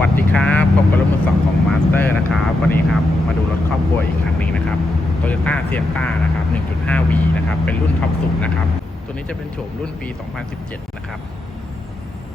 วัสดีครับพบกับรถมือสองของมาสเตอร์นะครับ วันนี้ครับ มาดูรถครอบครัวอีกคันหนึ่งนะครับ Toyota s i e n t a นะครับ 1.5V นะครับ เป็นรุ่นท็อปสุดนะครับ ตัวนี้จะเป็นโฉมรุ่นปี 2017 นะครับ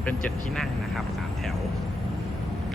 เป็น 7 ที่นั่งนะครับ 3 แถว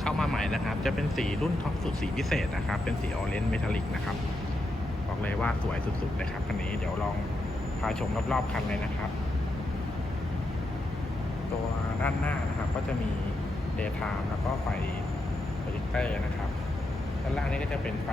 เข้ามาใหม่นะครับ จะเป็นสีรุ่นท็อปสุดสีพิเศษนะครับ เป็นสีออเรนจ์เมทัลลิกนะครับ บอกเลยว่าสวยสุดๆเลยครับคันนี้ เดี๋ยวลองพาชมรอบๆคันเลยนะครับ ตัวด้านหน้านะครับ ก็จะมี daytime แล้วก็ไฟโปรเจคเตอร์นะครับด้านล่างนี้ก็จะเป็นไฟ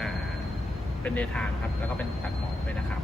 อ่าเป็น daytime ครับ แล้วก็เป็นตัดหมอกไปนะครับ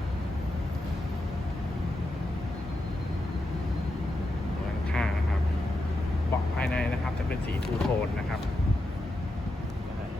ด้านข้างนะครับเบาะภายในนะครับ จะเป็นสีทูโทนนะครับ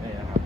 นี่นะครับ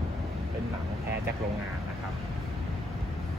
เป็นหนังแท้จากโรงงานนะครับ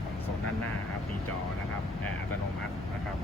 ของโซนด้านหน้าครับมีจอนะครับแอร์อัตโนมัตินะครับ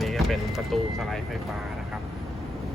นี่ก็เป็นประตูสไลด์ไฟฟ้านะครับ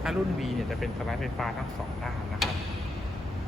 ถ้ารุ่น V เนี่ยจะเป็นสไลด์ไฟฟ้าทั้งสองด้านนะครับ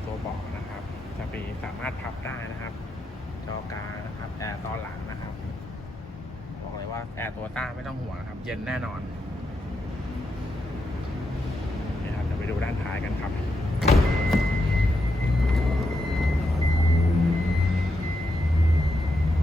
ตัวเบาะนะครับ จะไปสามารถพับได้นะครับ จอกลางนะครับแอร์ตอนหลังนะครับ บอกเลยว่าแอร์ตัวต้าไม่ต้องห่วงนะครับ เย็นแน่นอนครับจะไปดูด้านท้ายกันครับ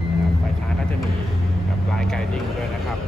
นะครับไฟท้ายก็จะมีแบบลายไกดิ้งด้วยนะครับ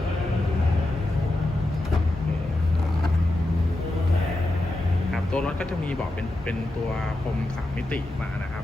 ครับ ตัวรถก็จะมีเบาะเป็นเป็นตัวพรมสามมิติมานะครับ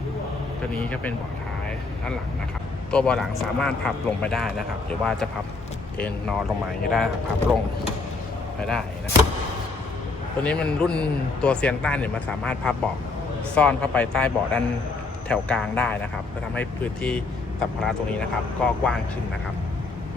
ตัวนี้ก็เป็นเบาะท้ายด้านหลังนะครับ ตัวเบาะหลังสามารถพับลงไปได้นะครับ หรือว่าจะพับเอ็นนอนลงมาอย่างนี้ได้พับลงไปได้นะครับ ตัวนี้มันรุ่นตัวเซียนต้านเนี่ยมันสามารถพับเบาะซ่อนเข้าไปใต้เบาะด้านแถวกลางได้นะครับก็ทำให้พื้นที่สัมภาระตรงนี้นะครับ ก็กว้างขึ้นนะครับ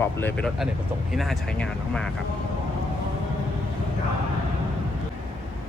บอกเลยเป็นรถอเนกประสงค์ที่น่าใช้งานมากๆครับ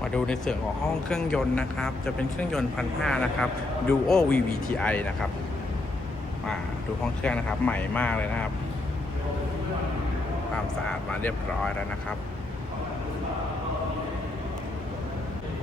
มาดูในส่วนของห้องเครื่องยนต์นะครับ จะเป็นเครื่องยนต์พันห้านะครับ Duo VVTi นะครับอ่าดูห้องเครื่องนะครับ ใหม่มากเลยนะครับ ความสะอาดมาเรียบร้อยแล้วนะครับ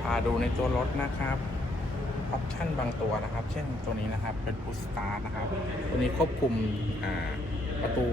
พาดูในตัวรถนะครับออปชั่นบางตัวนะครับ เช่นตัวนี้นะครับเป็น Push Start นะครับ ตัวนี้ควบคุมประตู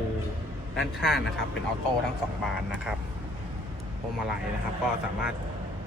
ด้านข้างนะครับ เป็นออโต้ทั้งสองบานนะครับพวงมาลัยนะครับ ก็สามารถ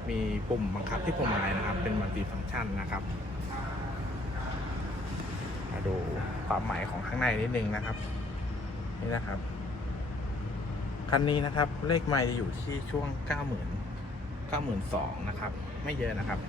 มีปุ่มบังคับที่พวงมาลัยนะครับ เป็นมัลติฟังก์ชันนะครับมาดูความหมายของข้างในนิดนึงนะครับ นี่นะครับ คันนี้นะครับ เลขไมล์จะอยู่ที่ช่วง 9 0 0 0 0 92,000นะครับ ไม่เยอะนะครับ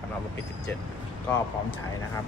สำหรับรถปี 17 ก็พร้อมใช้นะครับ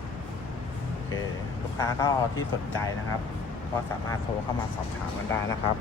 โอเคลูกค้าก็ที่สนใจนะครับ ก็สามารถโทรเข้ามาสอบถามกันได้นะครับ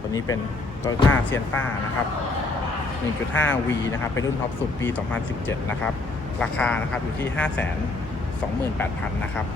ตัวนี้เป็น Toyota s i e n t a นะครับ 1.5V นะครับ เป็นรุ่นท็อปสุดปี 2017 นะครับ ราคานะครับอยู่ที่ 528,000 นะครับ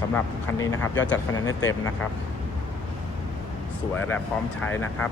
สำหรับคันนี้นะครับ ยอดจัดคะแนนได้เต็มนะครับ สวยและพร้อมใช้นะครับ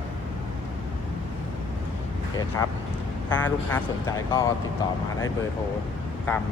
โอเคครับ ถ้าลูกค้าสนใจก็ติดต่อมาได้เบอร์โทรตาม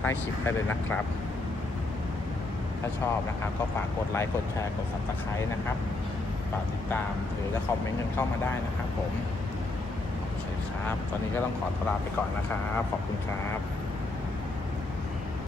ใต้คลิปได้เลยนะครับ ถ้าชอบนะครับ ก็ฝากกดไลค์ กดแชร์ กด subscribe นะครับ ฝากติดตาม หรือจะคอมเมนต์กันเข้ามาได้นะครับผม โอเคครับ ตอนนี้ก็ต้องขอตวลาไปก่อนนะครับ ขอบคุณครับ